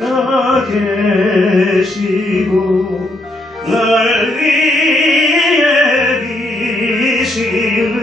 살아 계시고 날 위해 비심을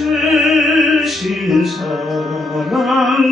그주신 사랑이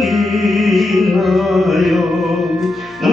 나요. 나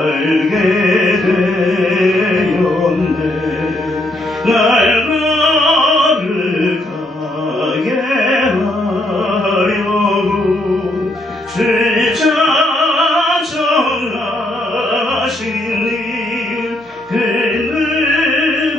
알게 되었네. 날 거룩하 주자 정하신 일그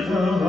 은혜가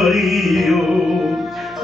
내하리요.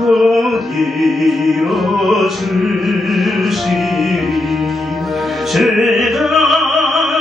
어디로 주시리 제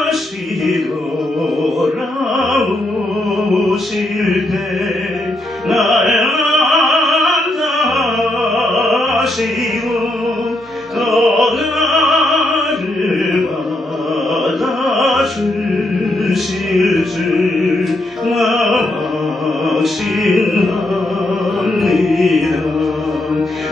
다시 돌아오실 때 나를 만나시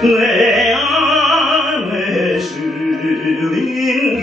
내 안에 주님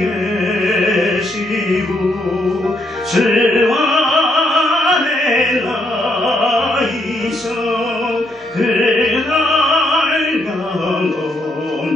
계시고 주 안에 나 있어 그날 없는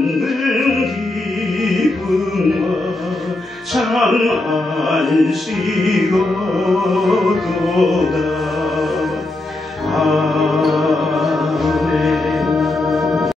기쁨과 참 안식어도다